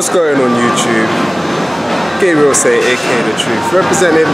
What's going on YouTube? Gabriel Sey, aka The Truth, representing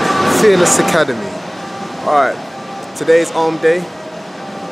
Fearless Academy. Alright, today's arm day.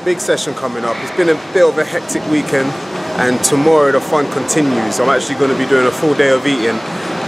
Big session coming up. It's been a bit of a hectic weekend and tomorrow the fun continues. I'm actually going to be doing a full day of eating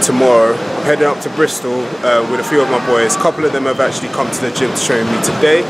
tomorrow. I'm heading up to Bristol uh, with a few of my boys. A couple of them have actually come to the gym to train me today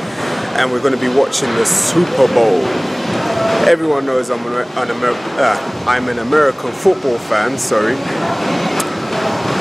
and we're going to be watching the Super Bowl. Everyone knows I'm an, Amer uh, I'm an American football fan, sorry.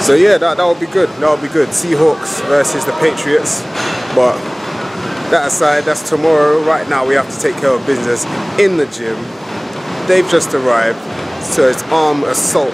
So yeah, that, that would be good. That would be good. Seahawks versus the Patriots. But that aside, that's tomorrow. Right now we have to take care of business in the gym. They've just arrived. So it's arm assault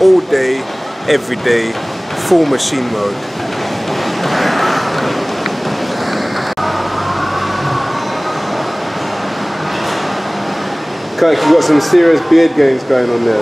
all day, every day, full machine mode. Kirk, you got some serious beard games going on there.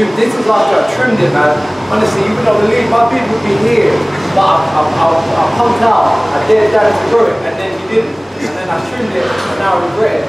Dude, this is after I trimmed it, man. Honestly, you would not believe my beard would be here. But I, I, I, I pumped out. I dared Dad to grow it, and then he didn't. And then I trimmed it, and now I regret it.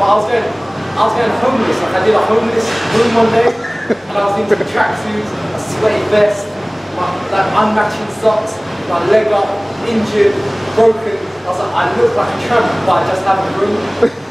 But I was going, I was going homeless. Like I did a homeless room one day, and I was into tracksuits, a sweaty vest, my, like unmatching socks, my leg up, injured, broken. I was like, I look like a tramp, but I just have a room. the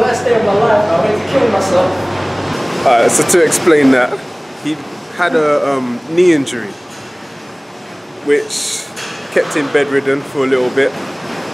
worst day of my life. I went to kill myself. Alright, so to explain that, he had a um, knee injury, which kept him bedridden for a little bit.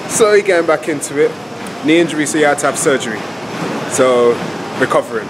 So Slowly getting back into it. Knee injury, so he had to have surgery. So, recovering.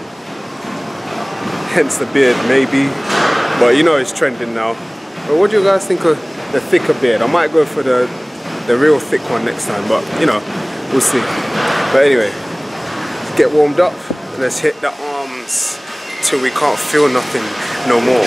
Hence the beard, maybe. But you know it's trending now. But what do you guys think of the thicker beard? I might go for the the real thick one next time, but you know, we'll see. But anyway, get warmed up. Let's hit the arms till we can't feel nothing no more.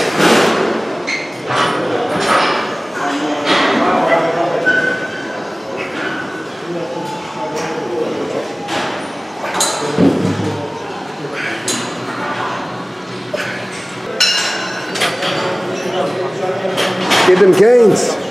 Get them gains.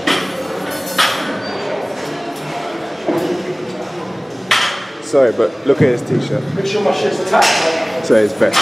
Sorry, but look at his t-shirt. Make sure my attached. So his vest.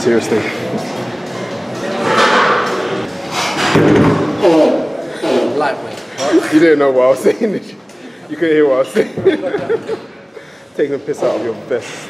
Seriously. Lightweight. You didn't know what I was saying. did you? You couldn't hear what I was saying. Taking a piss out of your vest.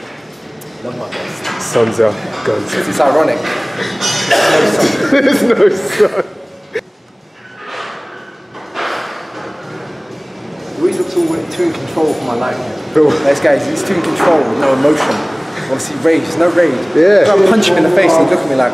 Love my best. Sun's out, guns. It's ironic. There's no sun. He too in control for my liking. This guy, he's too in control with no emotion. Obviously, rage. No rage. Yeah. I punch him in the face and he look at me like,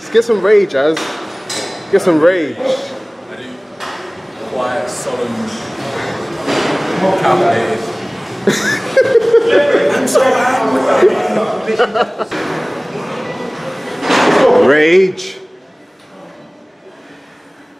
Just get some rage, Az. Get some rage. quiet, solemn, calculated. Rage.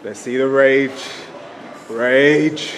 Let's see the rage. Rage.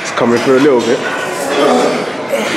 It's coming through a little bit.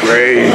Rage.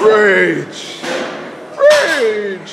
Rage. Rage.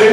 I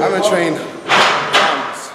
haven't trained arms.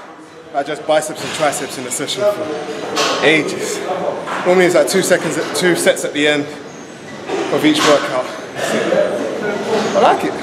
I just biceps and triceps in a session for ages. Normally it's like two seconds, two sets at the end of each workout. I like it.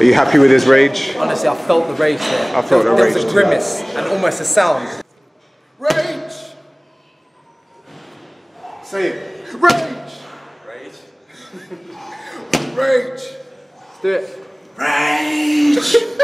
Are you happy with his rage? honestly, I felt the rage there. I felt there, the there rage was a grimace and almost a sound. Rage! Say it. Rage! Rage. Rage! Let's do it. Rage.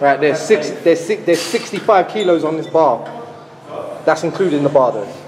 Right, there's six, there's six, there's 65 kilos on this bar. That's including the bar though.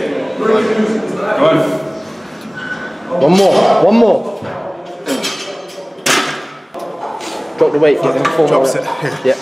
One more, one more. Drop the weight, get them four. Drops it. reps. Yeah.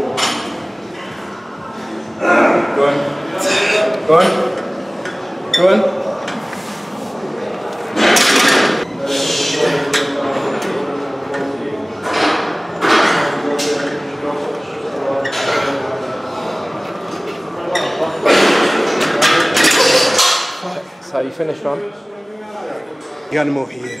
Animal here.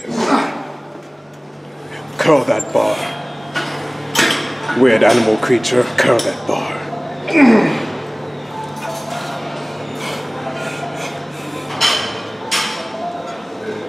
Curl that bar. Weird animal creature, curl that bar.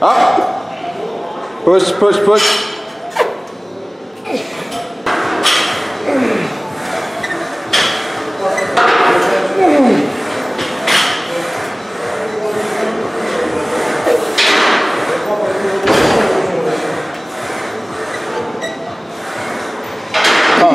Up! Push, push, push.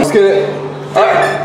Let's get it. All right.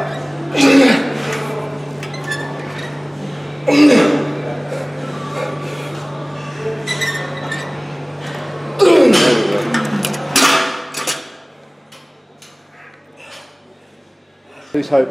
Lose hope.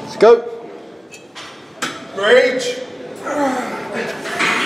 Let's go. Rage!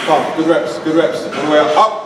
Come, good reps, good reps. All the way up. Up.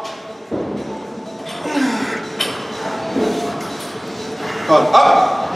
Come, up.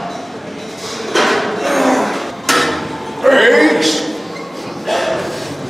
Rage!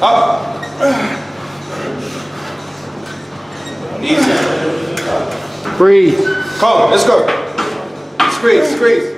Up. Easy. Breathe. Come, on, let's go. Squeeze, squeeze.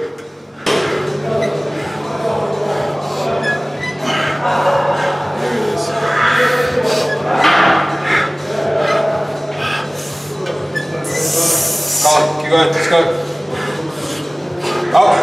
Come keep going, let's go.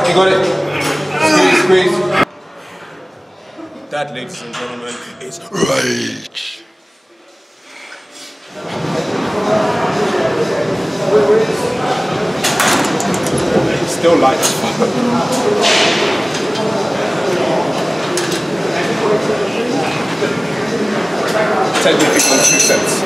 You got it. Squeeze, squeeze. That, ladies and gentlemen, is rage. Still light. Technically on two sets.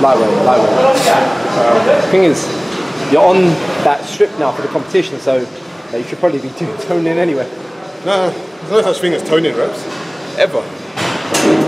Lightweight, lightweight. Uh, thing is, you're on that strip now for the competition, so you should probably be doing toning anyway. No, there's no such thing as toning reps. Ever.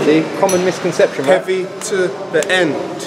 See, common misconception, right? Heavy to the end.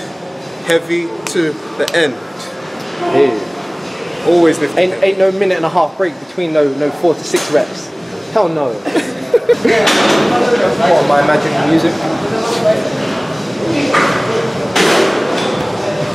Heavy to the end. Yeah. Always lifting. Ain't, ain't no minute and a half break between no no four to six reps. Hell no. what am I imagining music?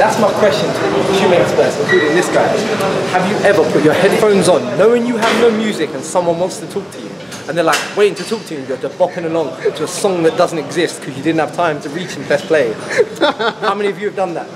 That's my question to gym experts, including this guy. Have you ever put your headphones on, knowing you have no music and someone wants to talk to you, and they're like waiting to talk to you, and you're just bopping along to a song that doesn't exist because you didn't have time to reach and press play? How many of you have done that?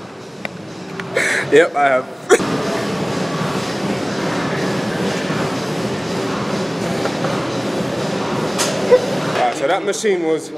Yep, I have. Alright, so that machine was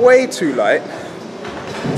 way too light.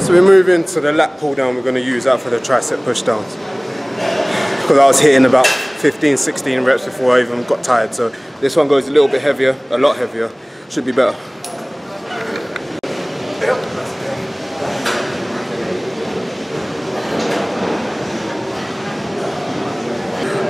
So we move into the lat pull down we're going to use that for the tricep push downs. Because I was hitting about 15, 16 reps before I even got tired. So this one goes a little bit heavier, a lot heavier. Should be better.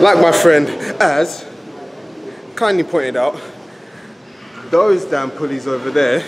Like my friend Az kindly pointed out, those damn pulleys over there,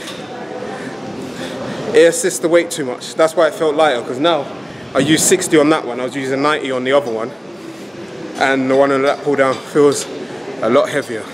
it assists the weight too much. That's why it felt lighter, because now I use 60 on that one, I was using 90 on the other one, and the one on that pull down feels a lot heavier.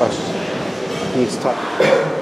Oh, knees tight.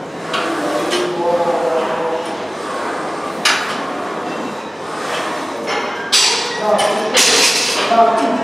Thank you.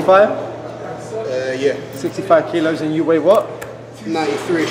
65? Uh, yeah, 65 kilos and you weigh what? 93.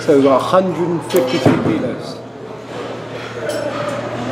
So we've got 152 kilos.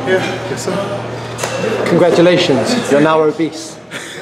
Yeah, yes sir. Congratulations, you're now obese.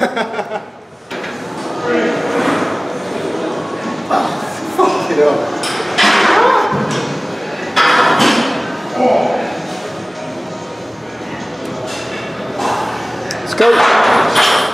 Let's go.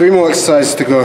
Three more exercises to go.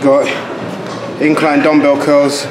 Got incline dumbbell curls.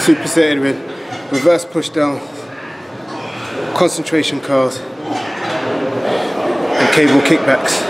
Supersetted with reverse push down, concentration curls, and cable kickbacks.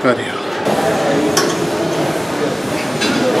Bloody hell.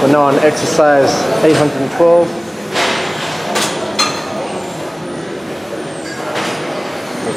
We're now on exercise 812.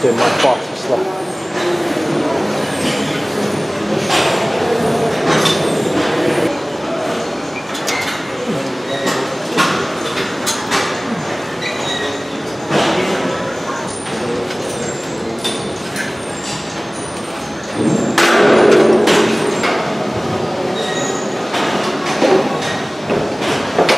Doing my fast and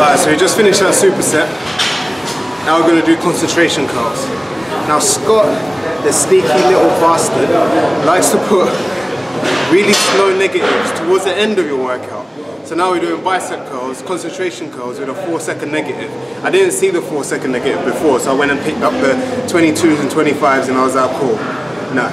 Alright, so we just finished our superset. Now we're going to do concentration curls. Now Scott, the sneaky little bastard, likes to put really slow negatives towards the end of your workout. So now we're doing bicep curls, concentration curls with a four second negative. I didn't see the four second negative before, so I went and picked up the 22s and 25s and I was like, cool. No.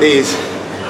These,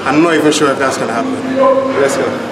I'm not even sure if that's gonna happen. Let's go.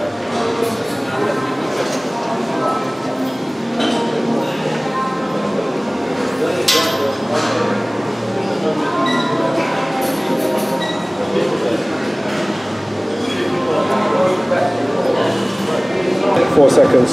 Seconds.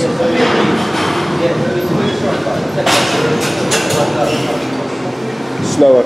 Slower.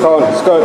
Come on, let's go.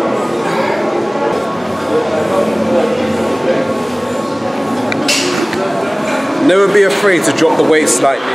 Never be afraid to drop the weight slightly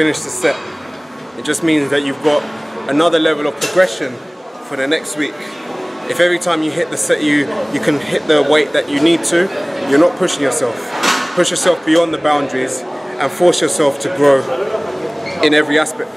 finish the set. It just means that you've got another level of progression for the next week. If every time you hit the set you you can hit the weight that you need to, you're not pushing yourself. Push yourself beyond the boundaries and force yourself to grow in every aspect.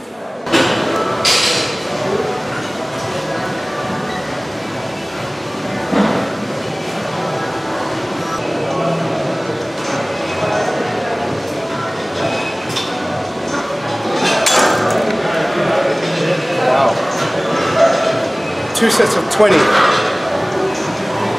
20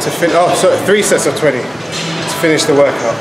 to fin oh so three sets of 20 to finish the workout.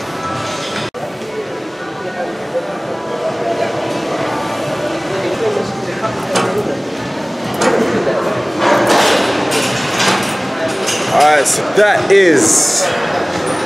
Alright, so that is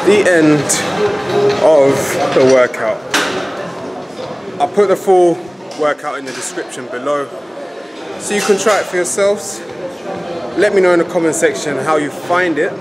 the end of the workout. I'll put the full workout in the description below so you can try it for yourselves. Let me know in the comment section how you find it.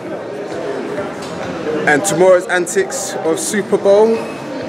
And tomorrow's antics of Super Bowl,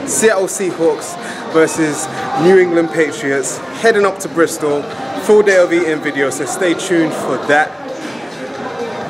Seattle Seahawks versus New England Patriots, heading up to Bristol, full day of eating video, so stay tuned for that.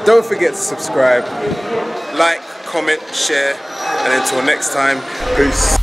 Don't forget to subscribe, like, comment, share, and until next time, peace.